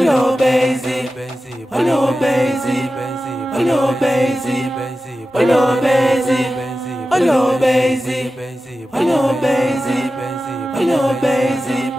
Hello, Basie. Hello, Basie. Hello, Basie. Hello, Basie. Hello, Basie. Hello, Basie. Hello, Basie.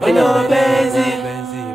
Hello, Basie.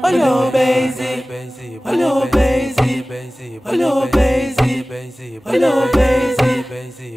Hello, Basie. Hello, Basie. Hello, Basie. Hello, Basie.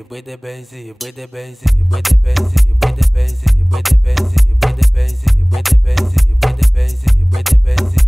With the Basie, with the Basie, with the Basie, with the Basie, with the Basie, with the Basie, with the Basie, with the Basie, with the Basie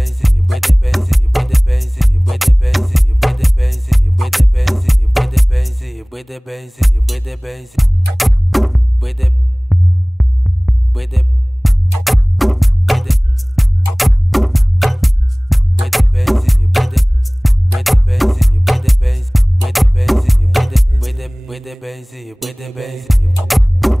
with the benzine, with the benzine.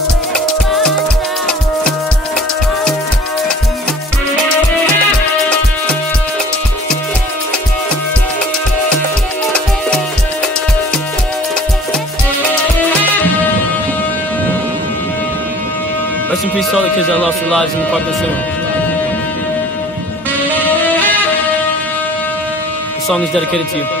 Dedicated to you.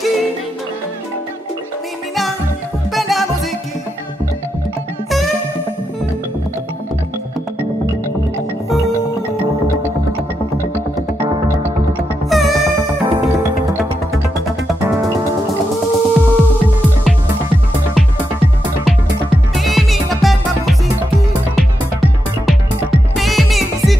Sitatiziki,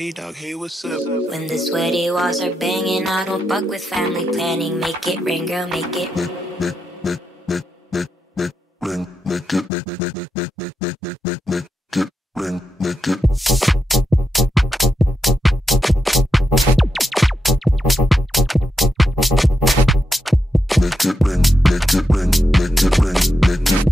hey dog, hey, what's up? When the sweaty walls are banging, I don't fuck with family planning. Make it rain, girl, make it.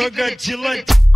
joga de lanterna.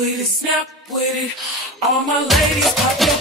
with it, snap with it. All my ladies pop your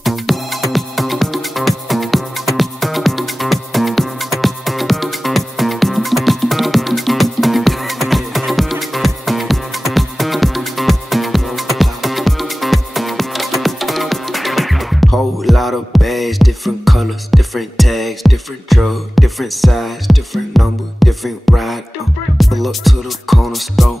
different colors, different tags, different drug, different size, different number, different ride. Uh, pull up to the corner store.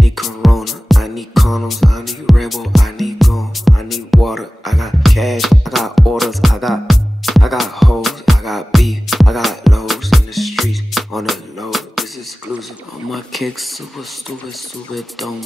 Need Corona, I need condoms, I need Rebel, I need gum, I need water. I got cash, I got orders, I got, I got hoes, I got beef, I got lows in the streets on the low. This is exclusive. On my kicks, super stupid, stupid dumb.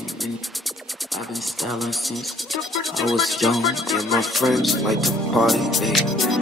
I've been styling since I was young, and my friends like to party. They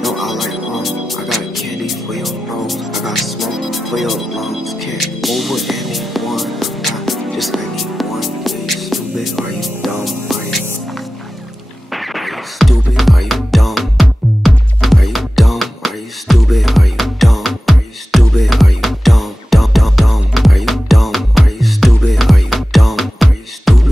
know I like rum. I got candy for your nose, I got smoke for your lungs. Can't move with anyone, I'm not just anyone. Are you stupid? Are you